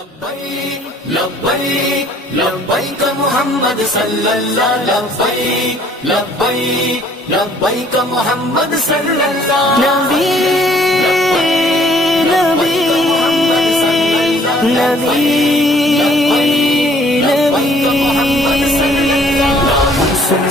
لبیک لبیک لبیک محمد صلی اللہ لبیک لبیک لبیک محمد صلی اللہ نبی نبی نبی نبی۔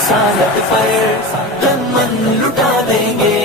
سالت پر تن من لٹا دیں گے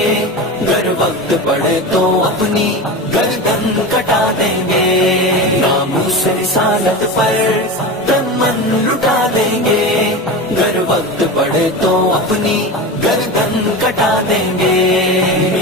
گر وقت پڑے تو اپنی گردن کٹا دیں گے۔ ناموس رسالت پر دمن من لٹا دیں گے گر وقت پڑے تو اپنی گردن کٹا دیں گے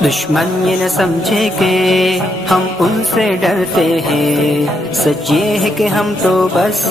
دشمن یہ نہ سمجھے کہ ہم ان سے ڈرتے ہیں۔ سچ یہ ہے کہ ہم تو بس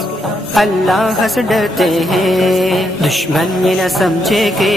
اللہ سے ڈرتے ہیں۔ دشمن یہ نہ سمجھے کہ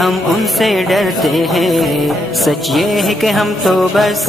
ہم ان سے ڈرتے ہیں۔ سچ یہ ہے کہ ہم تو بس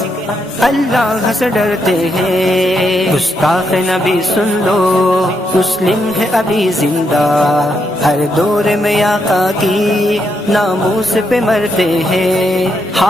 اللہ سے ڈرتے ہیں۔ گستاخ نبی سن لو، مسلم ہے ابھی زندہ۔ ہر دور میں آقا کی ناموس پہ مرتے ہیں۔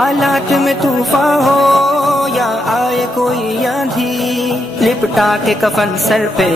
حالات میں طوفان ہو یا آئے کوئی آندھی، لپٹا کے کفن سر پہ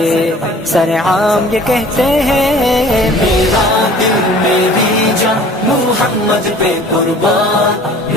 سر عام یہ کہتے ہیں، میرا دل میری جان، محمد پہ قربان۔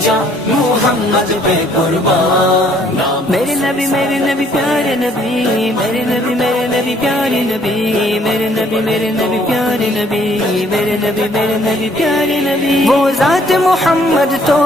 جان محمد پہ قربان۔ میرے نبی میرے نبی پیارے نبی۔ میرے نبی میرے نبی پیارے نبی۔ میرے نبی میرے نبی پیارے نبی۔ میرے نبی میرے نبی پیارے نبی۔ وہ ذات محمد تو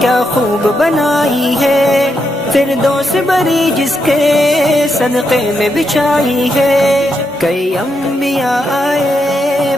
کیا خوب بنائی ہے۔ پھر دوست بری جس کے صدقے میں بچھائی ہے۔ کئی انبیاء آئے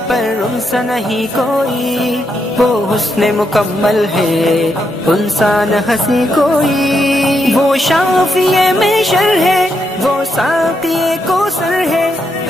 پر ان نہیں کوئی۔ وہ حسن مکمل ہے انسان ہنسی کوئی۔ وہ شافی میں شر ہے، وہ ساقی کو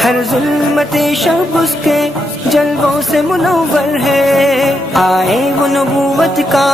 ہر ظلمت شب اس کے جلووں سے منور ہے۔ آئے وہ نبوت کا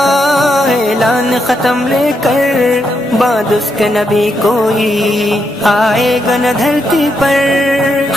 اعلان ختم لے کر بعد اس کے نبی کوئی آئے گا نہ دھرتی پر۔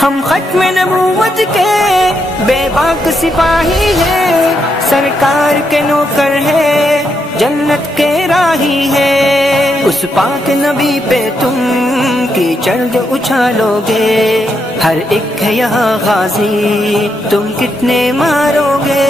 ہم ختم نبوت کے بے باک سپاہی ہے سرکار کے نوکر ہے۔ جنت کے راہی ہے۔ اس پاک نبی پہ تم کی چرد اچھالو گے ہر ایک ہے یہاں غازی تم کتنے مارو گے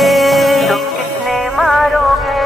مارو گے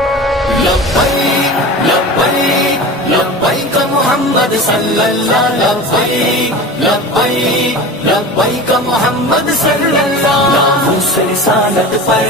لبیک لبیک لبیک محمد صلی اللہ لبیک لبیک لبیک محمد صلی اللہ رسالت پر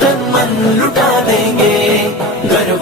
تن من لٹا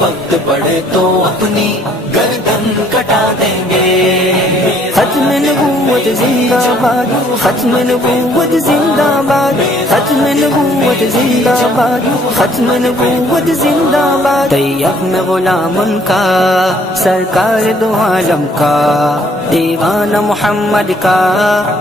وقت پڑے تو اپنی گردن کٹا دیں گے۔ ختم نبوت زندہ باد ختم نبوت زندہ باد ختم نبوت زندہ باد ختم نبوت زندہ باد۔ طیب میں غلام ان کا، سرکار دو عالم کا۔ دیوان محمد کا،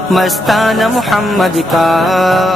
مستان محمد کا۔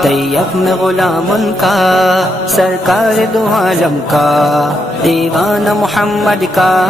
طیب میں غلام ان کا، سرکار دو عالم کا۔ دیوان محمد کا،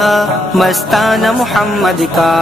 مستان محمد کا۔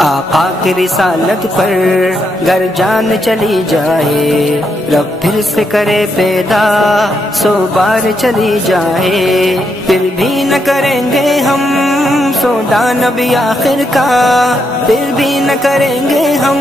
آقا کی رسالت پر گر جان چلی جائے۔ رب پھر سے کرے پیدا، سو بار چلی جائے۔ پھر بھی نہ کریں گے ہم سودا نبی آخر کا۔ پھر بھی نہ کریں گے ہم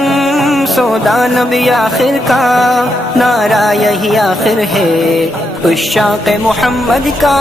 سودا نبی آخر کا۔ نعرہ یہی آخر ہے اشاق محمد کا۔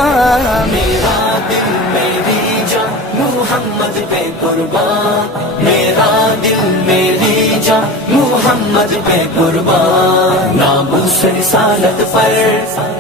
میرا دل میری جان محمد پہ قربان۔ میرا دل میری جان محمد پہ قربان۔ ناموس رسالت پر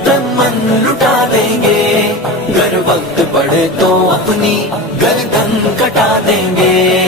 تن من لٹا دیں گے۔ گر وقت پڑے تو اپنی گردن کٹا دیں گے۔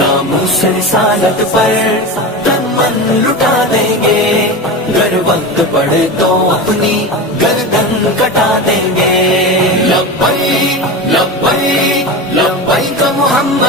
ناموس رسالت پر تن من لٹا دیں گے۔ گر وقت پڑے تو اپنی گردن کٹا دیں گے۔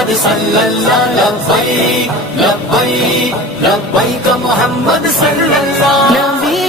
محمد صلی اللہ لبیک لبیک کا محمد صلی اللہ نبی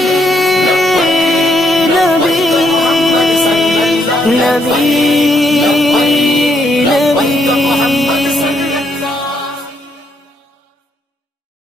نبی نبی